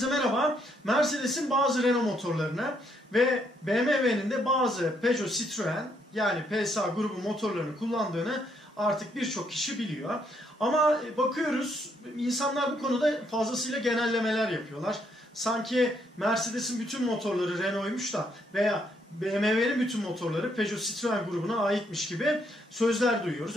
Herkese merhaba. Mercedes'in bazı Renault motorlarına ve BMW'nin de bazı Peugeot Citroen yani PSA grubu motorlarını kullandığını artık birçok kişi biliyor. Ama bakıyoruz insanlar bu konuda fazlasıyla genellemeler yapıyorlar. Sanki Mercedes'in bütün motorları Renault'ymuş da veya BMW'nin bütün motorları Peugeot Citroen grubuna aitmiş gibi sözler duyuyoruz.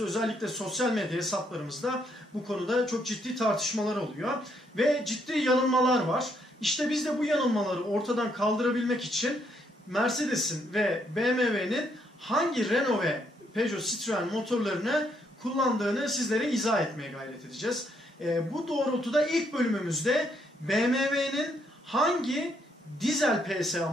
Özellikle sosyal medya hesaplarımızda bu konuda çok ciddi tartışmalar oluyor. Ve ciddi yanılmalar var. İşte biz de bu yanılmaları ortadan kaldırabilmek için Mercedes'in ve BMW'nin hangi Renault ve Peugeot Citroen motorlarını kullandığını sizlere izah etmeye gayret edeceğiz. E, bu doğrultuda ilk bölümümüzde BMW'nin hangi dizel PSA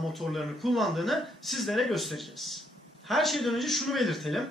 motorlarını kullandığını sizlere göstereceğiz. Her şeyden önce şunu belirtelim.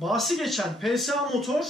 Bahsi geçen PSA motor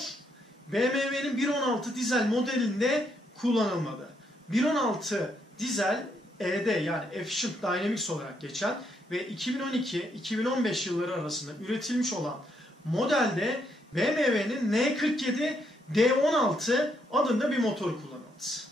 BMW'nin 1.16 dizel modelinde kullanılmadı. 1.16 dizel ED yani Efficient Dynamics olarak geçen ve 2012-2015 yılları arasında üretilmiş olan modelde BMW'nin N47 D16 adında bir motor kullanıldı.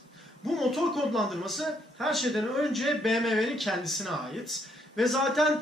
Bu motor kodlandırması her şeyden önce BMW'nin kendisine ait ve zaten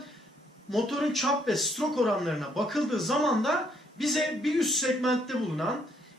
motorun çap ve strok oranlarına bakıldığı zaman da bize bir üst segmentte bulunan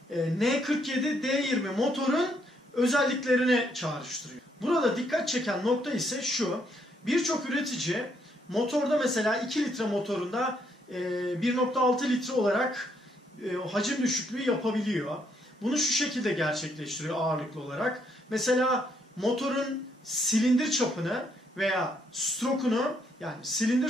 e, N47 D20 motorun özelliklerini çağrıştırıyor. Burada dikkat çeken nokta ise şu. Birçok üretici motorda mesela 2 litre motorunda 1.6 e, litre olarak e, hacim düşüklüğü yapabiliyor. Bunu şu şekilde gerçekleştiriyor ağırlıklı olarak. Mesela motorun silindir çapını veya strokunu yani silindir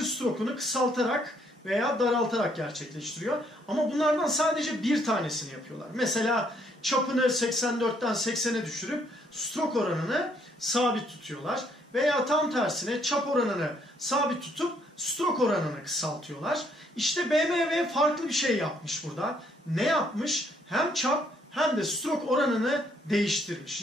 strokunu kısaltarak veya daraltarak gerçekleştiriyor. Ama bunlardan sadece bir tanesini yapıyorlar. Mesela çapını 84'ten 80'e düşürüp strok oranını sabit tutuyorlar. Veya tam tersine çap oranını sabit tutup strok oranını kısaltıyorlar. İşte BMW farklı bir şey yapmış burada. Ne yapmış? Hem çap hem de stroke oranını değiştirmiş.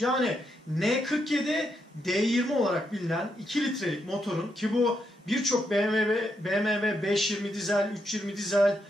Yani N47 D20 olarak bilinen 2 litrelik motorun ki bu birçok BMW, BMW 520 dizel, 320 dizel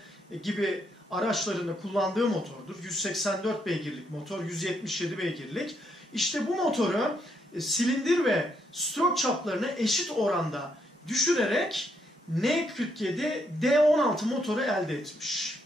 gibi araçlarında kullandığı motordur. 184 beygirlik motor, 177 beygirlik. İşte bu motoru e, silindir ve stroke çaplarını eşit oranda düşürerek N47 D16 motoru elde etmiş.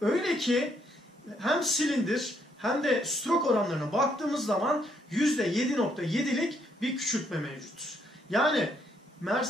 Öyle ki hem silindir hem de stroke oranlarına baktığımız zaman %7.7'lik bir küçültme mevcut. Yani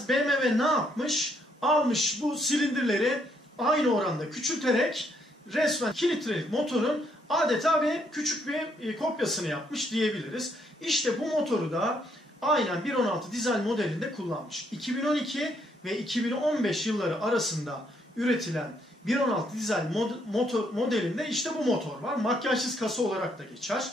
BMW ne yapmış? Almış bu silindirleri aynı oranda küçülterek resmen 2 litrelik motorun adeta bir küçük bir e, kopyasını yapmış diyebiliriz. İşte bu motoru da aynen 1.16 dizel modelinde kullanmış. 2012 ve 2015 yılları arasında üretilen 1.16 dizel mod, motor, modelinde işte bu motor var. Makyajsız kasa olarak da geçer.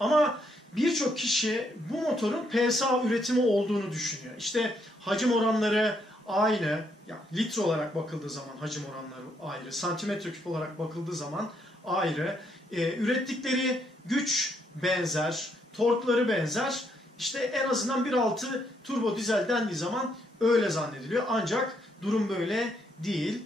Ama birçok kişi bu motorun PSA üretimi olduğunu düşünüyor. İşte hacim oranları aynı. Yani litre olarak bakıldığı zaman hacim oranları ayrı. Santimetre küp olarak bakıldığı zaman ayrı. Ee, ürettikleri güç benzer. Torkları benzer. İşte en azından 1.6 turbo dizel dendiği zaman öyle zannediliyor. Ancak durum böyle değil.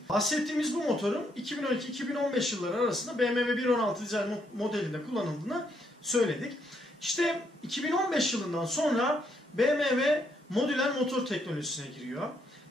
Bahsettiğimiz bu motorun 2012-2015 yılları arasında BMW 1.16 dizel modelinde kullanıldığını söyledik. İşte 2015 yılından sonra BMW modüler motor teknolojisine giriyor.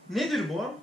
Nedir bu?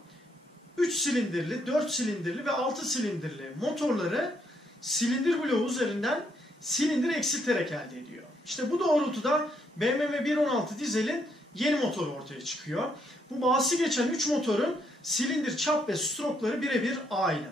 3 silindirli, 4 silindirli ve 6 silindirli motorları silindir bloğu üzerinden silindir eksilterek elde ediyor. İşte bu doğrultuda BMW 1.16 dizelin yeni motoru ortaya çıkıyor. Bu bahsi geçen 3 motorun silindir çap ve strokları birebir aynı.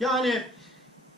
Yani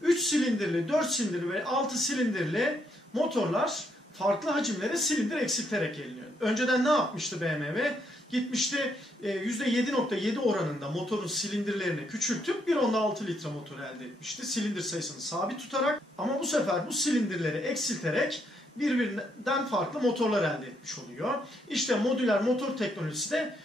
3 silindirli, 4 silindirli ve 6 silindirli motorlar farklı hacimlere silindir eksilterek geliniyor. Önceden ne yapmıştı BMW? Gitmişti %7.7 e, oranında motorun silindirlerini küçültüp 1.6 litre motor elde etmişti. Silindir sayısını sabit tutarak ama bu sefer bu silindirleri eksilterek birbirinden farklı motorlar elde etmiş oluyor. İşte modüler motor teknolojisi de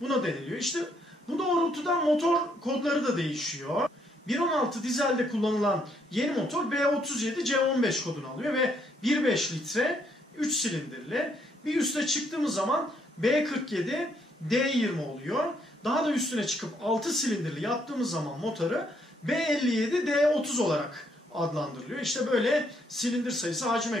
buna deniliyor. İşte bu doğrultuda motor kodları da değişiyor. 1.16 dizelde kullanılan yeni motor B37 C15 kodunu alıyor ve 1.5 litre 3 silindirli. Bir üste çıktığımız zaman B47 D20 oluyor. Daha da üstüne çıkıp 6 silindirli yaptığımız zaman motoru B57 D30 olarak adlandırılıyor. İşte böyle silindir sayısı hacime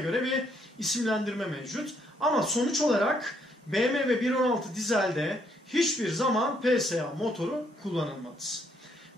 göre bir isimlendirme mevcut. Ama sonuç olarak BMW 1.6 dizelde hiçbir zaman PSA motoru kullanılmadı.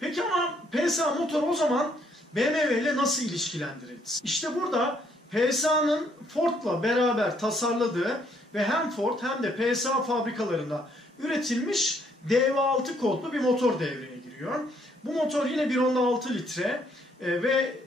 Peki ama PSA motoru o zaman BMW ile nasıl ilişkilendirildi? İşte burada PSA'nın Ford'la beraber tasarladığı ve hem Ford hem de PSA fabrikalarında üretilmiş DV6 kodlu bir motor devreye giriyor. Bu motor yine 1.6 litre e, ve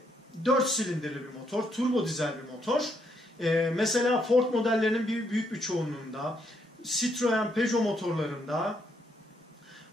4 silindirli bir motor, turbo dizel bir motor. E, mesela Ford modellerinin büyük bir çoğunluğunda, Citroen, Peugeot motorlarında,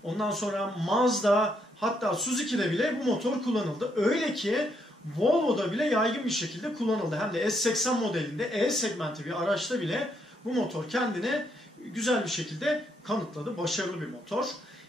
ondan sonra Mazda, hatta Suzuki'de bile bu motor kullanıldı. Öyle ki Volvo'da bile yaygın bir şekilde kullanıldı. Hem de S80 modelinde E segmenti bir araçta bile bu motor kendini güzel bir şekilde kanıtladı. Başarılı bir motor.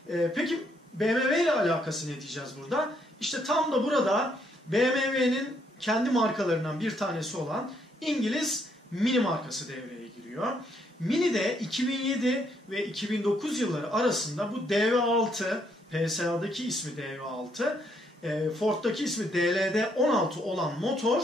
Ee, peki BMW ile alakası ne diyeceğiz burada? İşte tam da burada BMW'nin kendi markalarından bir tanesi olan İngiliz Mini markası devreye giriyor. Mini de 2007 ve 2009 yılları arasında bu DV6, PSA'daki ismi DV6, e, Ford'daki ismi DLD16 olan motor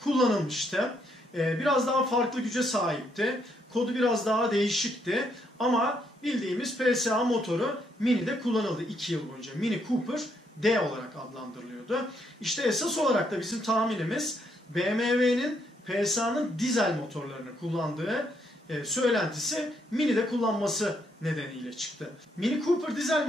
kullanılmıştı. E, biraz daha farklı güce sahipti. Kodu biraz daha değişikti. Ama bildiğimiz PSA motoru Mini'de kullanıldı 2 yıl boyunca. Mini Cooper D olarak adlandırılıyordu. İşte esas olarak da bizim tahminimiz BMW'nin PSA'nın dizel motorlarını kullandığı e, söylentisi Mini'de kullanması nedeniyle çıktı. Mini Cooper dizel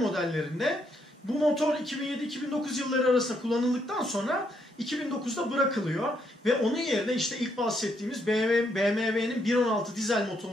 modellerinde bu motor 2007-2009 yılları arasında kullanıldıktan sonra 2009'da bırakılıyor ve onun yerine işte ilk bahsettiğimiz BMW'nin 1.16 dizel motor,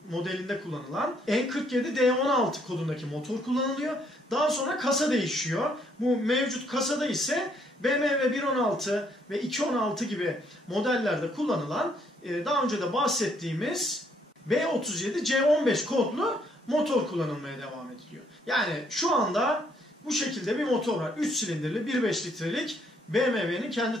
modelinde kullanılan N47 D16 kodundaki motor kullanılıyor. Daha sonra kasa değişiyor. Bu mevcut kasada ise BMW 1.16 ve 2.16 gibi modellerde kullanılan e, daha önce de bahsettiğimiz V37 C15 kodlu motor kullanılmaya devam ediliyor. Yani şu anda bu şekilde bir motor var. 3 silindirli 1.5 litrelik BMW'nin kendi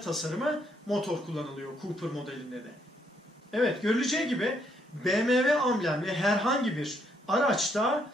tasarımı motor kullanılıyor Cooper modelinde de. Evet görüleceği gibi BMW amblemli herhangi bir araçta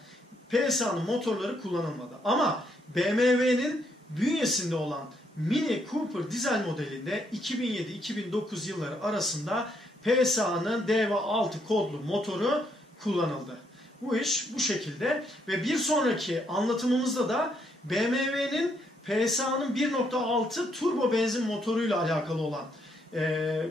PSA'nın motorları kullanılmadı. Ama BMW'nin bünyesinde olan Mini Cooper dizel modelinde 2007-2009 yılları arasında PSA'nın DV6 kodlu motoru kullanıldı. Bu iş bu şekilde ve bir sonraki anlatımımızda da BMW'nin PSA'nın 1.6 turbo benzin motoruyla alakalı olan e,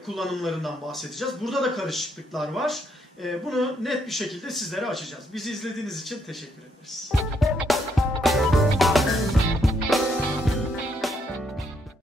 kullanımlarından bahsedeceğiz. Burada da karışıklıklar var. E, bunu net bir şekilde sizlere açacağız. Bizi izlediğiniz için teşekkür ederiz.